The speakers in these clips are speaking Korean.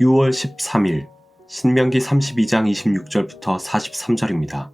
6월 13일 신명기 32장 26절부터 43절입니다.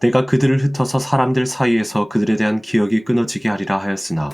내가 그들을 흩어서 사람들 사이에서 그들에 대한 기억이 끊어지게 하리라 하였으나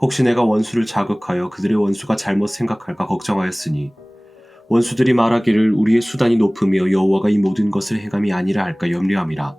혹시 내가 원수를 자극하여 그들의 원수가 잘못 생각할까 걱정하였으니 원수들이 말하기를 우리의 수단이 높으며 여호와가 이 모든 것을 행함이 아니라 할까 염려함이라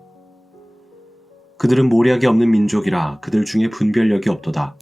그들은 모략이 없는 민족이라 그들 중에 분별력이 없도다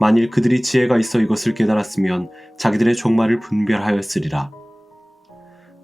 만일 그들이 지혜가 있어 이것을 깨달았으면 자기들의 종말을 분별하였으리라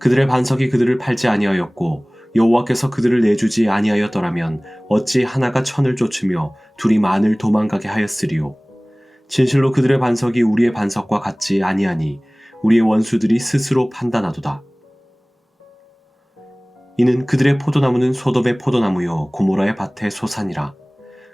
그들의 반석이 그들을 팔지 아니하였고 여호와께서 그들을 내주지 아니하였더라면 어찌 하나가 천을 쫓으며 둘이 만을 도망가게 하였으리요 진실로 그들의 반석이 우리의 반석과 같지 아니하니 우리의 원수들이 스스로 판단하도다. 이는 그들의 포도나무는 소돔의 포도나무요 고모라의 밭의 소산이라.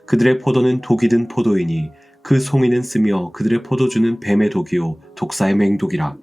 그들의 포도는 독이 든 포도이니 그 송이는 쓰며 그들의 포도주는 뱀의 독이요 독사의 맹독이라.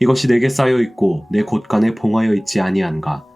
이것이 내게 쌓여 있고 내 곳간에 봉하여 있지 아니한가.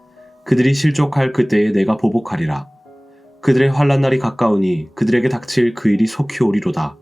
그들이 실족할 그때에 내가 보복하리라. 그들의 환란 날이 가까우니 그들에게 닥칠 그 일이 속히 오리로다.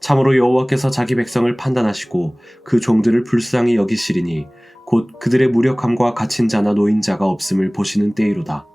참으로 여호와께서 자기 백성을 판단하시고 그 종들을 불쌍히 여기시리니 곧 그들의 무력함과 갇힌 자나 노인 자가 없음을 보시는 때이로다.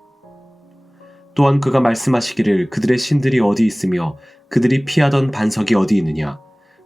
또한 그가 말씀하시기를 그들의 신들이 어디 있으며 그들이 피하던 반석이 어디 있느냐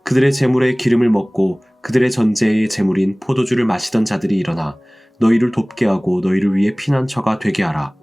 그들의 재물의 기름을 먹고 그들의 전제의 재물인 포도주를 마시던 자들이 일어나 너희를 돕게 하고 너희를 위해 피난처가 되게 하라.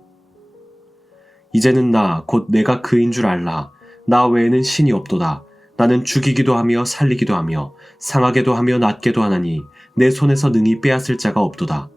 이제는 나 곧 내가 그인 줄 알라. 나 외에는 신이 없도다. 나는 죽이기도 하며 살리기도 하며 상하게도 하며 낫게도 하나니 내 손에서 능히 빼앗을 자가 없도다.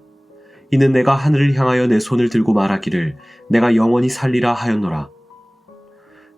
이는 내가 하늘을 향하여 내 손을 들고 말하기를 내가 영원히 살리라 하였노라.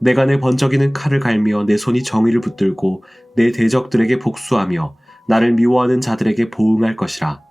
내가 내 번쩍이는 칼을 갈며 내 손이 정의를 붙들고 내 대적들에게 복수하며 나를 미워하는 자들에게 보응할 것이라.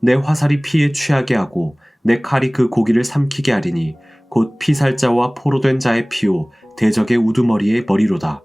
내 화살이 피에 취하게 하고 내 칼이 그 고기를 삼키게 하리니 곧 피살자와 포로된 자의 피요 대적의 우두머리의 머리로다.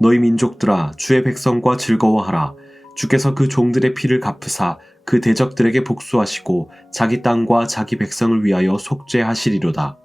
너희 민족들아 주의 백성과 즐거워하라. 주께서 그 종들의 피를 갚으사 그 대적들에게 복수하시고 자기 땅과 자기 백성을 위하여 속죄하시리로다.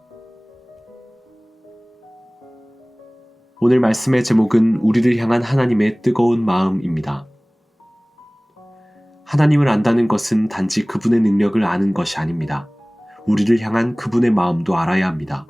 오늘 말씀의 제목은 우리를 향한 하나님의 뜨거운 마음입니다. 하나님을 안다는 것은 단지 그분의 능력을 아는 것이 아닙니다. 우리를 향한 그분의 마음도 알아야 합니다.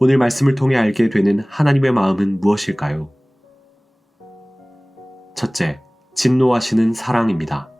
오늘 말씀을 통해 알게 되는 하나님의 마음은 무엇일까요? 첫째, 진노하시는 사랑입니다.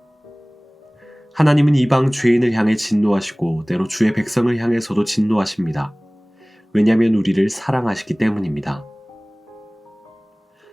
하나님은 이방 죄인을 향해 진노하시고 때로 주의 백성을 향해서도 진노하십니다. 왜냐하면 우리를 사랑하시기 때문입니다.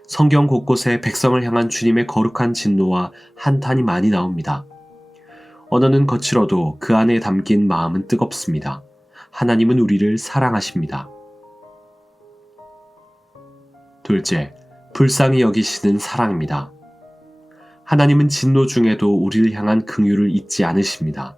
성경 곳곳에 백성을 향한 주님의 거룩한 진노와 한탄이 많이 나옵니다. 언어는 거칠어도 그 안에 담긴 마음은 뜨겁습니다. 하나님은 우리를 사랑하십니다. 둘째, 불쌍히 여기시는 사랑입니다. 하나님은 진노 중에도 우리를 향한 긍휼을 잊지 않으십니다.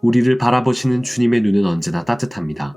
우리를 바라보시는 주님의 눈은 언제나 따뜻합니다.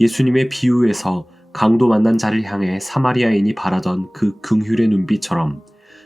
예수님의 비유에서 강도 만난 자를 향해 사마리아인이 바라던 그 긍휼의 눈빛처럼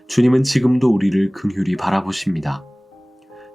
주님은 지금도 우리를 긍휼히 바라보십니다.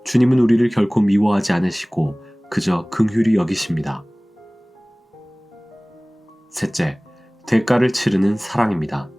주님은 우리를 결코 미워하지 않으시고 그저 긍휼히 여기십니다. 셋째, 대가를 치르는 사랑입니다.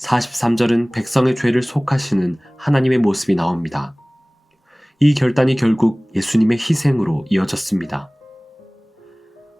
43절은 백성의 죄를 속하시는 하나님의 모습이 나옵니다. 이 결단이 결국 예수님의 희생으로 이어졌습니다.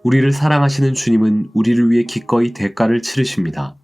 우리를 사랑하시는 주님은 우리를 위해 기꺼이 대가를 치르십니다.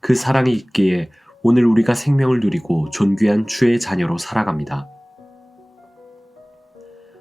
그 사랑이 있기에 오늘 우리가 생명을 누리고 존귀한 주의 자녀로 살아갑니다.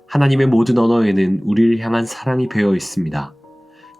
하나님의 모든 언어에는 우리를 향한 사랑이 배어 있습니다.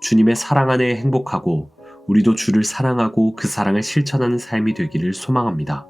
주님의 사랑 안에 행복하고 우리도 주를 사랑하고 그 사랑을 실천하는 삶이 되기를 소망합니다.